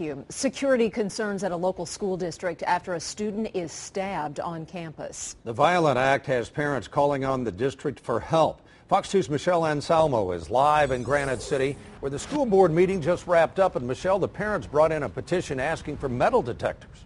You. Security concerns at a local school district after a student is stabbed on campus. The violent act has parents calling on the district for help. Fox 2's Michelle Anselmo is live in Granite City where the school board meeting just wrapped up and Michelle, the parents brought in a petition asking for metal detectors.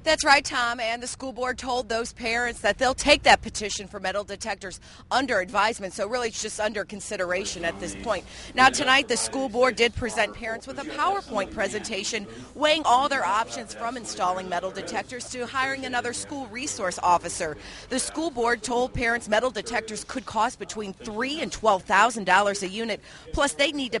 That's right, Tom. And the school board told those parents that they'll take that petition for metal detectors under advisement. So really, it's just under consideration at this point. Now, tonight, the school board did present parents with a PowerPoint presentation weighing all their options from installing metal detectors to hiring another school resource officer. The school board told parents metal detectors could cost between three and twelve thousand dollars a unit. Plus, they need to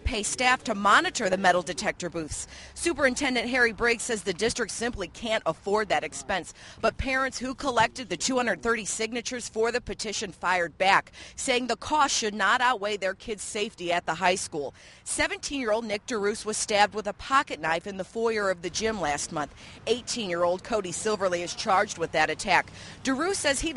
pay staff to monitor the metal detector booths. Superintendent Harry Briggs says the district simply can't afford that that expense. But parents who collected the 230 signatures for the petition fired back, saying the cost should not outweigh their kids' safety at the high school. 17-year-old Nick DeRoos was stabbed with a pocket knife in the foyer of the gym last month. 18-year-old Cody Silverly is charged with that attack. DeRoos says he'd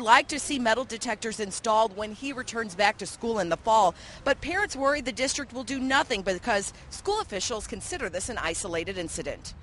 like to see metal detectors installed when he returns back to school in the fall, but parents worry the district will do nothing because school officials consider this an isolated incident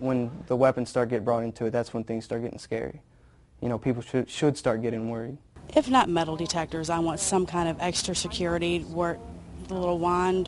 when the weapons start getting brought into it, that's when things start getting scary. You know, people should, should start getting worried. If not metal detectors, I want some kind of extra security where the little wand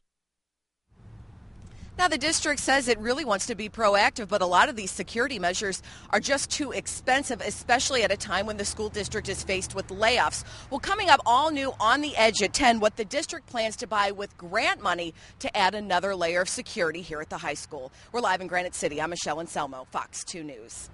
now, the district says it really wants to be proactive, but a lot of these security measures are just too expensive, especially at a time when the school district is faced with layoffs. Well, coming up all new on the edge at 10, what the district plans to buy with grant money to add another layer of security here at the high school. We're live in Granite City. I'm Michelle Anselmo, Fox 2 News.